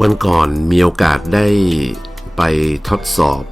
วันก่อนมีโอกาสได้ไปทดสอบ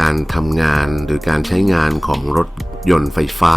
การทำงานหรือการใช้งานของรถยนต์ไฟฟ้า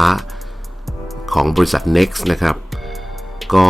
ของบริษัท Next นะครับ ก็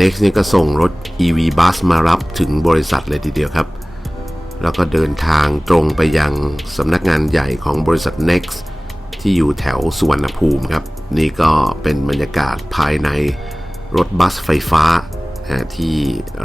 Next นี่ก็ส่งรถ EV Bus มารับถึงบริษัทเลยทีเดียวครับ แล้วก็เดินทางตรงไปยังสำนักงานใหญ่ของบริษัท Next ที่อยู่แถวสุวรรณภูมิครับ นี่ก็เป็นบรรยากาศภายในรถบัสไฟฟ้าที่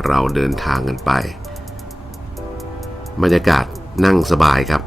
เราเดินทางกันไป บรรยากาศนั่งสบายครับ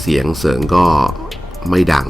เสียงเสริงก็ไม่ดัง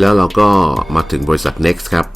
แล้วเราก็มาถึงบริษัท Next ครับ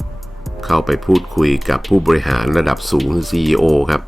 เข้าไปพูดคุยกับผู้บริหารระดับสูงคือ CEO ครับ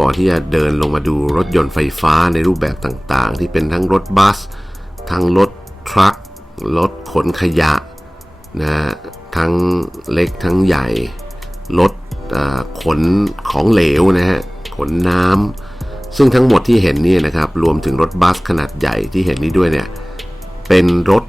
ก่อนที่จะเดินลงมาดูรถยนต์ไฟฟ้าในรูปแบบต่างๆ ที่เป็นทั้งรถบัส ทั้งรถทรัครถขนขยะนะฮะทั้งเล็กทั้งใหญ่ รถขนของเหลวนะฮะขนน้ำซึ่งทั้งหมดที่เห็นนี่นะครับรวมถึงรถบัสขนาดใหญ่ที่เห็นนี้ด้วยเนี่ยเป็นรถ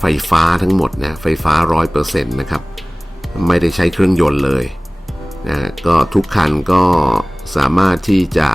ไฟฟ้าทั้งหมดนะไฟฟ้า 100%นะครับไม่ได้ใช้เครื่องยนต์เลยนะก็ทุกคันก็ สามารถที่จะ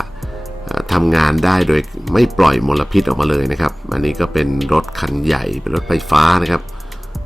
ทำงานได้โดยไม่ปล่อยมลพิษออกมาเลยนะครับ อันนี้ก็เป็นรถคันใหญ่เป็นรถไฟฟ้านะครับ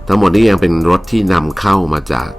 ทั้งหมดนี้ยังเป็นรถที่นำเข้ามาจาก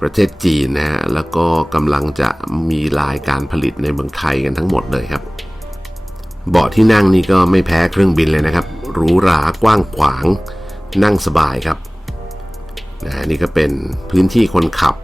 ประเทศจีนนะฮะแล้วก็กำลังจะมีรายการผลิตในเมืองไทยกันทั้งหมดเลยครับ เบาะที่นั่งนี่ก็ไม่แพ้เครื่องบินเลยนะครับหรูหรากว้างขวางนั่งสบายครับนะนี่ก็เป็นพื้นที่คนขับ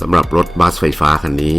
สำหรับรถบัสไฟฟ้าคันนี้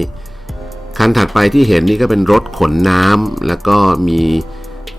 คันถัดไปที่เห็นนี่ก็เป็นรถขนน้ำแล้วก็มี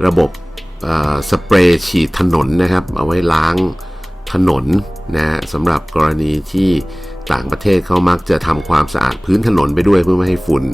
ระบบสเปรย์ฉีดถนนนะครับ เอาไว้ล้างถนนนะสำหรับกรณีที่ต่างประเทศเขามักจะทำความสะอาดพื้นถนนไปด้วยเพื่อไม่ให้ฝุ่น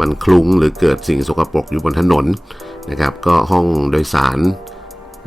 มันคลุ้งหรือเกิดสิ่งสกปรกอยู่บนถนนนะครับ ก็ห้องโดยสาร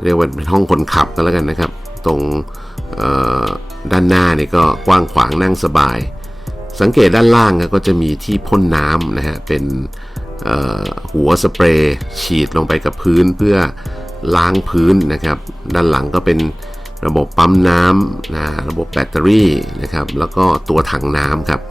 เรียกว่าเป็นห้องคนขับกันแล้วกันนะครับ ตรงด้านหน้านี่ก็กว้างขวางนั่งสบาย สังเกตด้านล่างก็จะมีที่พ่นน้ำนะฮะ เป็นหัวสเปรย์ฉีดลงไปกับพื้นเพื่อล้างพื้นนะครับ ด้านหลังก็เป็นระบบปั๊มน้ำนะระบบแบตเตอรี่นะครับ แล้วก็ตัวถังน้ำครับ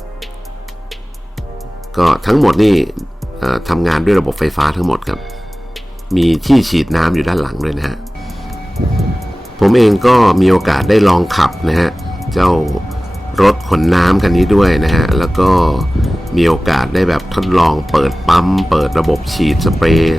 ก็ทั้งหมดนี่ทำงานด้วยระบบไฟฟ้าทั้งหมดครับ มีที่ฉีดน้ำอยู่ด้านหลังด้วยนะฮะ ผมเองก็มีโอกาสได้ลองขับนะฮะ เจ้า รถขนน้ำคันนี้ด้วยนะฮะ แล้วก็มีโอกาสได้แบบทดลองเปิดปั๊ม เปิดระบบฉีดสเปรย์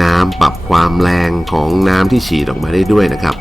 น้ำปรับความแรงของน้ำที่ฉีดออกมาได้ด้วยนะครับ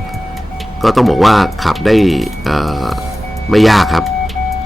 ก็ต้องบอกว่าขับได้ไม่ยากครับ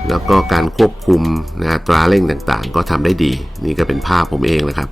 แล้วก็การควบคุมนะฮะตราเร่งต่างๆ ก็ทำได้ดี นี่ก็เป็นภาพผมเองนะครับ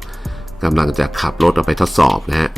กำลังจะขับรถออกไปทดสอบนะฮะ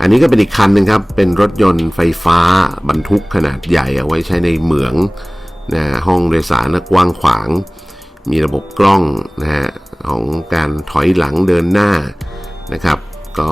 อันนี้ก็เป็นอีกคันหนึ่งครับ เป็นรถยนต์ไฟฟ้าบรรทุกขนาดใหญ่เอาไว้ใช้ในเหมือง นะห้องโดยสารกว้างขวาง มีระบบกล้องนะฮะของการถอยหลังเดินหน้านะครับ ก็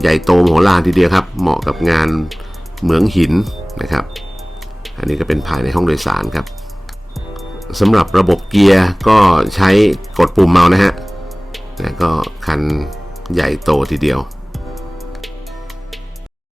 ใหญ่โตโหฬารทีเดียวครับ เหมาะกับงานเหมืองหินนะครับ อันนี้ก็เป็นภายในห้องโดยสารครับสำหรับระบบเกียร์ก็ใช้กดปุ่มเมาส์นะฮะนะก็คันใหญ่โตทีเดียว